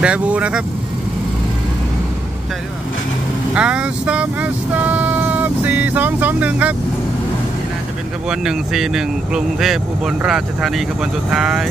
แดบูนะครับ ใช่หรือเปล่าอาสตอมอาสตอมสี่สองสองหนึ่งครับ นี่น่าจะเป็นขบวนหนึ่งสี่หนึ่งกรุงเทพอุบลราชธานีขบวนสุดท้าย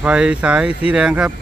ไฟสายสีแดงครับ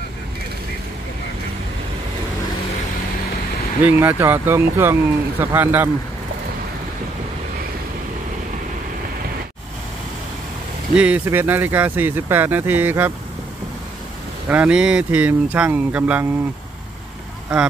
วิ่งมาจอดตรงช่วงสะพานดำ21นาฬิกา48นาทีครับขณะนี้ทีมช่างกำลัง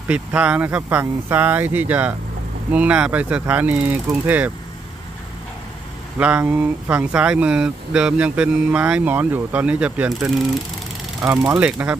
ปิดทางนะครับ ฝั่งซ้ายที่จะมุ่งหน้าไปสถานีกรุงเทพรางฝั่งซ้ายมือเดิมยังเป็นไม้หมอนอยู่ ตอนนี้จะเปลี่ยนเป็น หมอนเหล็กนะครับ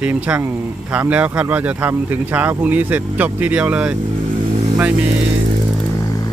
ทีมช่างถามแล้วคาดว่าจะทำถึงเช้าพรุ่งนี้เสร็จจบทีเดียวเลย ไม่มี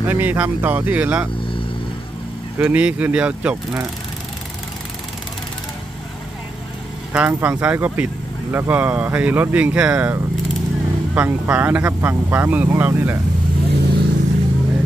ไม่มีทำต่อที่อื่นแล้ว คืนนี้คืนเดียวจบนะฮะทางฝั่งซ้ายก็ปิด แล้วก็ให้รถวิ่งแค่ฝั่งขวานะครับ ฝั่งขวามือของเรานี่แหละ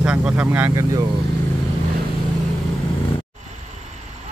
ช่างก็ทำงานกันอยู่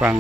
ฝั่ง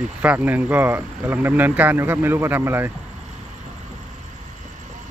อีกฝากหนึ่งก็กำลังดำเนินการอยู่ครับ ไม่รู้ว่าทำอะไร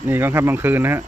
นี่กลางค่ำกลางคืนนะฮะ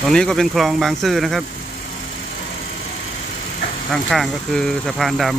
ตรงนี้ก็เป็นคลองบางซื่อนะครับข้างๆก็คือสะพานดำ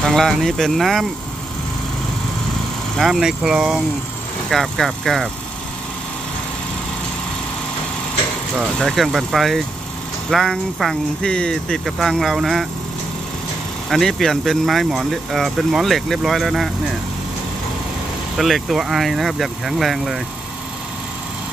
ข้างล่างนี้เป็นน้ำน้ำในคลองกาบกาบกาบก็ใช้เครื่องปั่นไฟ ล่างฝั่งที่ติดกับทางเรานะฮะ อันนี้เปลี่ยนเป็นไม้หมอนเอ่อเป็นหมอนเหล็กเรียบร้อยแล้วนะฮะเนี่ย เป็นเหล็กตัวไอนะครับ อย่างแข็งแรงเลย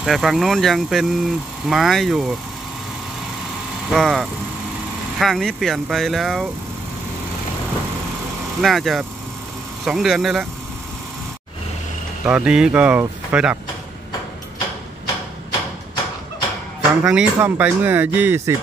แต่ฝั่งโน้นยังเป็นไม้อยู่ ก็ข้างนี้เปลี่ยนไปแล้ว น่าจะสองเดือนได้แล้ว ตอนนี้ก็ไฟดับ ฝั่งทางนี้ซ่อมไปเมื่อ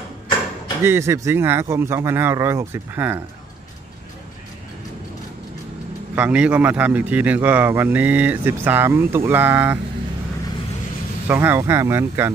20 20 สิงหาคม 2565 ฝั่งนี้ก็มาทำอีกทีหนึ่งก็วันนี้ 13 ตุลา 2565 เหมือนกัน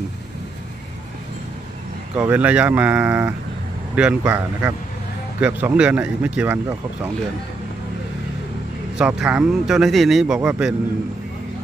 ก็เว้นระยะมาเดือนกว่านะครับ เกือบ 2 เดือนนะอีกไม่กี่วันก็ครบ 2 เดือน สอบถามเจ้าหน้าที่นี้บอกว่าเป็น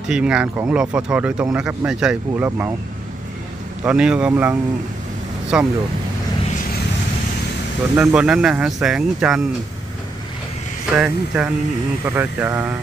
ทีมงานของรอฟทโดยตรงนะครับ ไม่ใช่ผู้รับเหมา ตอนนี้ก็กำลังซ่อมอยู่ ส่วนด้านบนนั้นนะฮะแสงจันทร์ แสงจันทร์กระจ่าง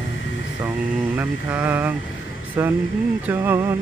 ส่องนำทางสัญจร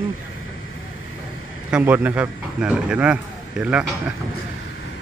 ข้างบนนะครับนั่นแหละเห็นไหมเห็นแล้ว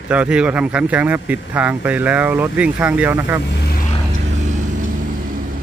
เจ้าที่ก็ทำขันแข็งนะครับ ปิดทางไปแล้วรถวิ่งข้างเดียวนะครับ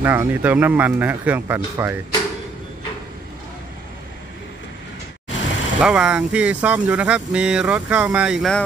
น่านี่เติมน้ำมันนะฮะเครื่องปั่นไฟ ระหว่างที่ซ่อมอยู่นะครับ มีรถเข้ามาอีกแล้ว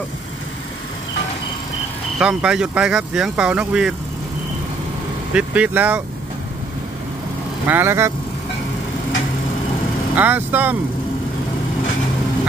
ซ่อมไปหยุดไปครับ เสียงเป่านกหวีดปิดปิดแล้ว มาแล้วครับอาสตอม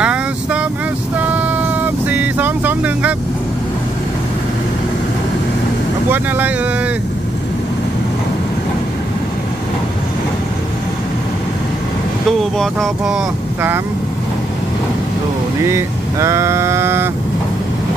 อาสตอมอาสตอมสี่สองสองหนึ่งครับขบวนอะไรเอ่ยตู้บอทอพอสาม นี่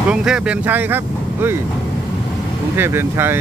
กรุงเทพเด่นชัยครับเฮ้ยกรุงเทพเด่นชัย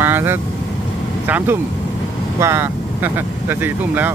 มาสักสามทุ่มกว่าจะสี่ทุ่มแล้ว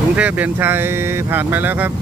กรุงเทพเด่นชัยผ่านไปแล้วครับ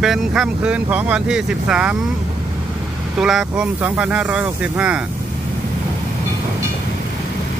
เป็นค่ำคืนของวันที่ 13 ตุลาคม 2565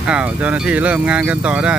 อ้าว เจ้าหน้าที่เริ่มงานกันต่อได้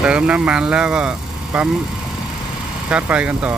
เติมน้ำมันแล้วก็ปั๊มชาร์จไฟกันต่อ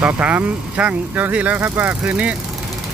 สอบถามช่างเจ้าหน้าที่แล้วครับว่าคืนนี้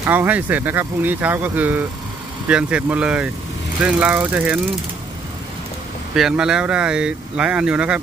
เอาให้เสร็จนะครับพรุ่งนี้เช้าก็คือเปลี่ยนเสร็จหมดเลย ซึ่งเราจะเห็น เปลี่ยนมาแล้วได้หลายอันอยู่นะครับ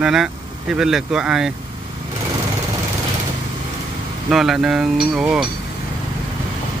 นั่นนะที่เป็นเหล็กตัวไอโน่นละหนึ่งโอ้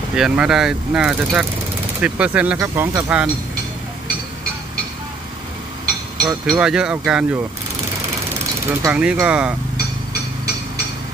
เปลี่ยนมาได้น่าจะสักสิบเปอร์เซ็นแล้วครับของสะพาน ก็ถือว่าเยอะเอาการอยู่ ส่วนฝั่งนี้ก็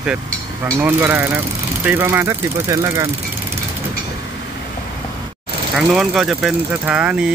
เสร็จฝั่งโน้นก็ได้แล้วตีประมาณสักสิบเปอร์เซ็นแล้วกันทางโน้นก็จะเป็นสถานี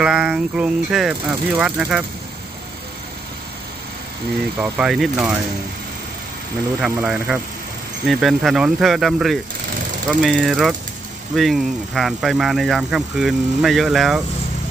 กลางกรุงเทพอภิวัตนะครับ มีก่อไฟนิดหน่อย ไม่รู้ทำอะไรนะครับ นี่เป็นถนนเทอร์ดำริ ก็มีรถวิ่งผ่านไปมาในยามค่ำคืนไม่เยอะแล้ว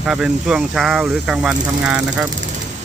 ถ้าเป็นช่วงเช้าหรือกลางวันทำงานนะครับ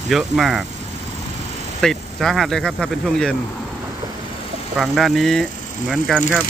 เยอะมาก ติดสาหัสเลยครับ ถ้าเป็นช่วงเย็น ฝั่งด้านนี้เหมือนกันครับ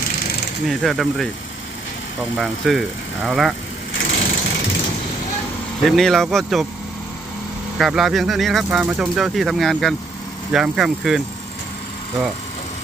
นี่เทอร์ดำริคลองบางซื่อเอาละ คลิปนี้เราก็จบกลับลาเพียงเท่านี้นะครับ พามาชมเจ้าที่ทำงานกันยามค่ำคืน ก็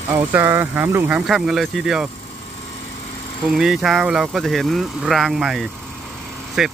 เอาจะหามดุงหามค่ำกันเลยทีเดียวพรุ่งนี้เช้าเราก็จะเห็นรางใหม่ เสร็จ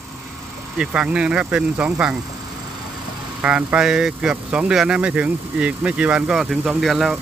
อีกฝั่งหนึ่งนะครับ เป็นสองฝั่ง ผ่านไปเกือบสองเดือนนะไม่ถึงอีกไม่กี่วันก็ถึงสองเดือนแล้ว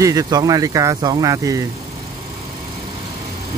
ยี่สิบสองนาฬิกาสองนาที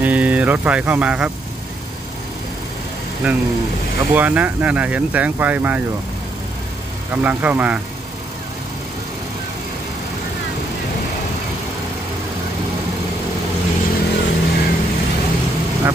มีรถไฟเข้ามาครับหนึ่งขบวนนะนั่นนะเห็นแสงไฟมาอยู่กำลังเข้ามา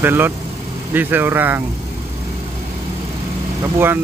เป็นรถดีเซลรางขบวน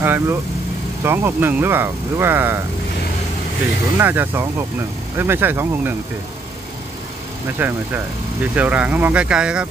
อะไรไม่รู้สองหกหนึ่งหรือเปล่า หรือว่าสี่ศูนย์น่าจะสองหกหนึ่งเอ้ยไม่ใช่สองหกหนึ่งสิ ไม่ใช่ไม่ใช่ ดีเซลรางมองไกลๆครับ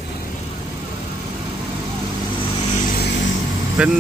เป็น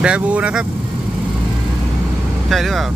แดบูนะครับ ใช่หรือเปล่า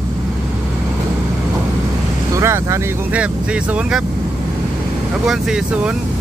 สุราษฎร์ธานีกรุงเทพ 40 ครับขบวน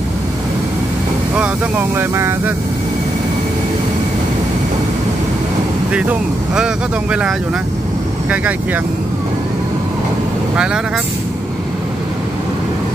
40 ก็เอาสมองเลยมาสักสี่ทุ่ม เออ ก็ตรงเวลาอยู่นะ ใกล้ ๆ เคียง ไปแล้วนะครับ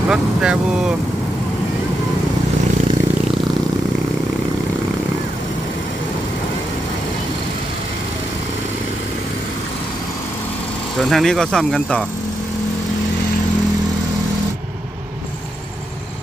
รถแดบูส่วนทางนี้ก็ซ่อมกันต่อ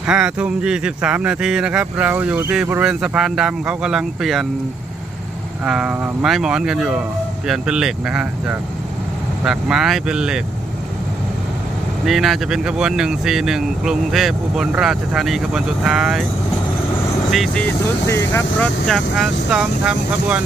ห้าทุ่มยี่สิบสามนาทีนะครับ เราอยู่ที่บริเวณสะพานดำเขากำลังเปลี่ยนไม้หมอนกันอยู่ เปลี่ยนเป็นเหล็กนะฮะจากจากไม้เป็นเหล็ก นี่น่าจะเป็นขบวน 141 กรุงเทพอุบลราชธานีขบวนสุดท้าย 4404 ครับ รถจากอาสตอมทำขบวน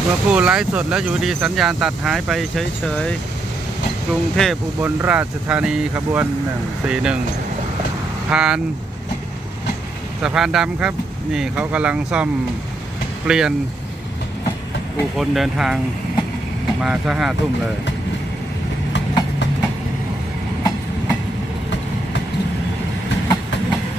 เมื่อคู่ไลฟ์สดแล้วอยู่ดีสัญญาณตัดหายไปเฉยๆ กรุงเทพอุบลราชธานีขบวน 141 ผ่านสะพานดำครับ นี่เขากำลังซ่อมเปลี่ยนผู้คนเดินทางมาซะห้าทุ่มเลย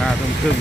ห้าทุ่ม ครึ่ง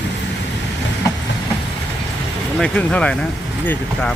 ไม่ครึ่งเท่าไหร่นะยี่สิบสาม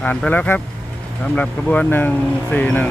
ผ่านไปแล้วครับสำหรับกระบวนหนึ่งสี่หนึ่ง